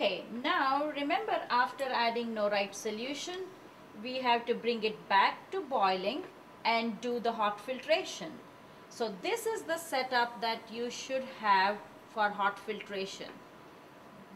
Okay, now remember after adding norite solution, we have to bring it back to boiling and do the hot filtration. So this is the setup that you should have for hot filtration.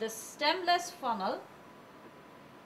The stemless funnel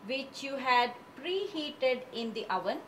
which you had preheated in the oven,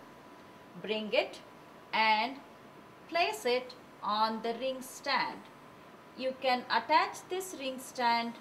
bring it and place it on the ring stand. You can attach this ring stand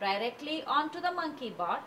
directly onto the monkey bar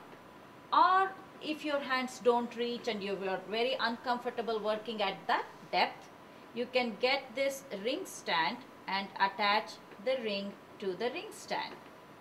or if your hands don't reach and you are very uncomfortable working at that depth, you can get this ring stand and attach the ring to the ring stand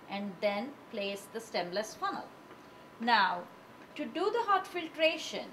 and then place the stemless funnel. Now, to do the hot filtration,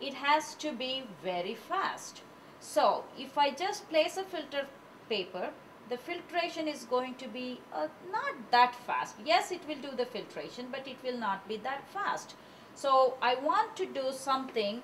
it has to be very fast. So, if I just place a filter paper, the filtration is going to be uh, not that fast. Yes, it will do the filtration, but it will not be that fast. So, I want to do something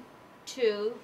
to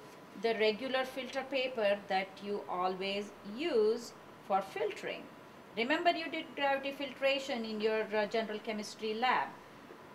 the regular filter paper that you always use for filtering. Remember you did gravity filtration in your uh, general chemistry lab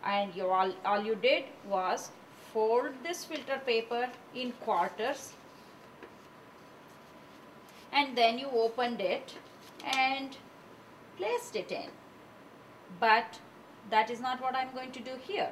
and you all, all you did was fold this filter paper in quarters and then you opened it and placed it in. But that is not what I'm going to do here.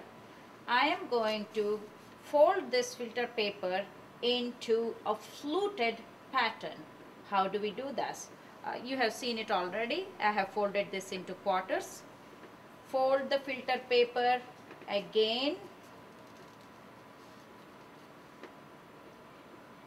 I am going to fold this filter paper into a fluted pattern. How do we do this? Uh, you have seen it already. I have folded this into quarters. Fold the filter paper again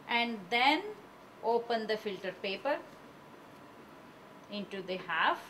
and then open the filter paper into the half.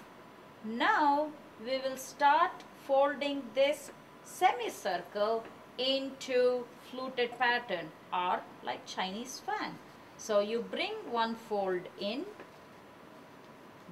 Now we will start folding this semicircle into fluted pattern or like Chinese fan. So you bring one fold in,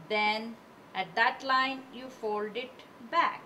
then at that line you fold it back.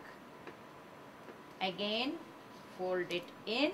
Again fold it in,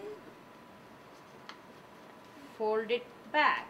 fold it back,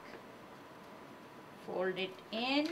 fold it in,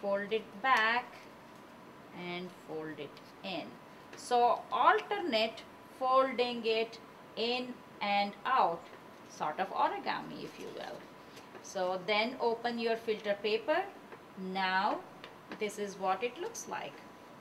fold it back and fold it in. So alternate folding it in and out sort of origami if you will. So then open your filter paper. Now this is what it looks like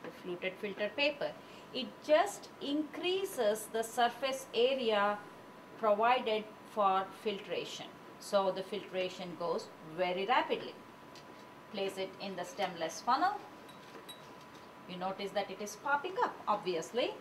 the fluted filter paper. It just increases the surface area provided for filtration. So the filtration goes very rapidly. Place it in the stemless funnel. You notice that it is popping up obviously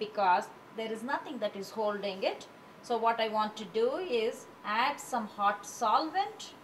because there is nothing that is holding it. So what I want to do is add some hot solvent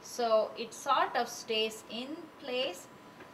so it sort of stays in place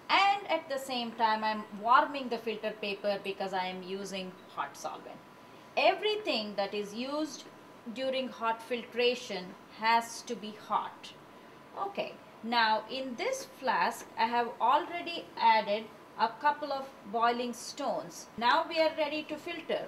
and at the same time I'm warming the filter paper because I am using hot solvent. Everything that is used during hot filtration has to be hot. Okay, now in this flask I have already added a couple of boiling stones. Now we are ready to filter.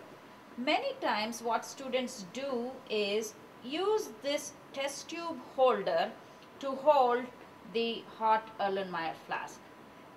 Many times what students do is use this test tube holder to hold the hot Erlenmeyer flask.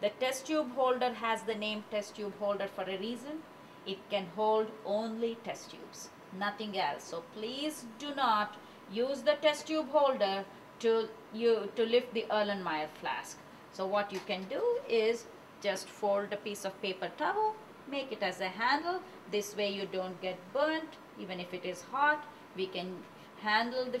The test tube holder has the name test tube holder for a reason. It can hold only test tubes, nothing else. So please do not use the test tube holder to, you, to lift the Erlenmeyer flask. So what you can do is just fold a piece of paper towel, make it as a handle. This way you don't get burnt even if it is hot. We can handle the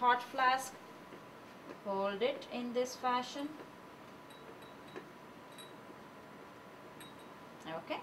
hot flask hold it in this fashion okay?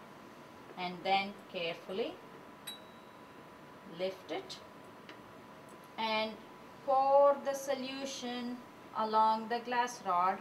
And then carefully lift it. And pour the solution along the glass rod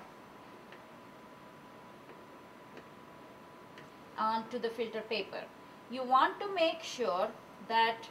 onto the filter paper. You want to make sure that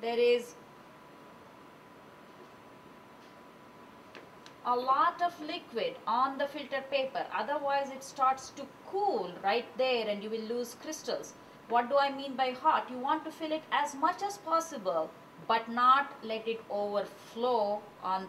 there is a lot of liquid on the filter paper otherwise it starts to cool right there and you will lose crystals What do I mean by hot? You want to fill it as much as possible, but not let it overflow on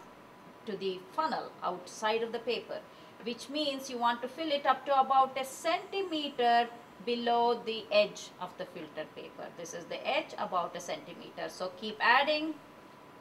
to the funnel outside of the paper, which means you want to fill it up to about a centimeter below the edge of the filter paper. This is the edge about a centimeter. So keep adding.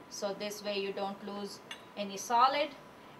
So this way you don't lose any solid.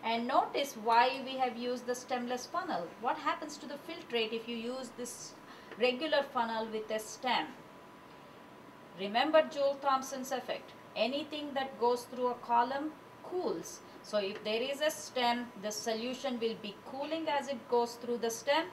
And notice why we have used the stemless funnel. What happens to the filtrate if you use this regular funnel with a stem? Remember Joule Thomson's effect. Anything that goes through a column cools. So if there is a stem, the solution will be cooling as it goes through the stem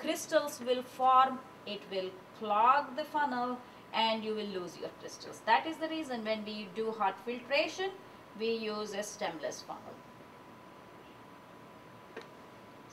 crystals will form, it will clog the funnel and you will lose your crystals. That is the reason when we do hot filtration, we use a stemless funnel.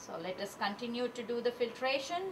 So let us continue to do the filtration.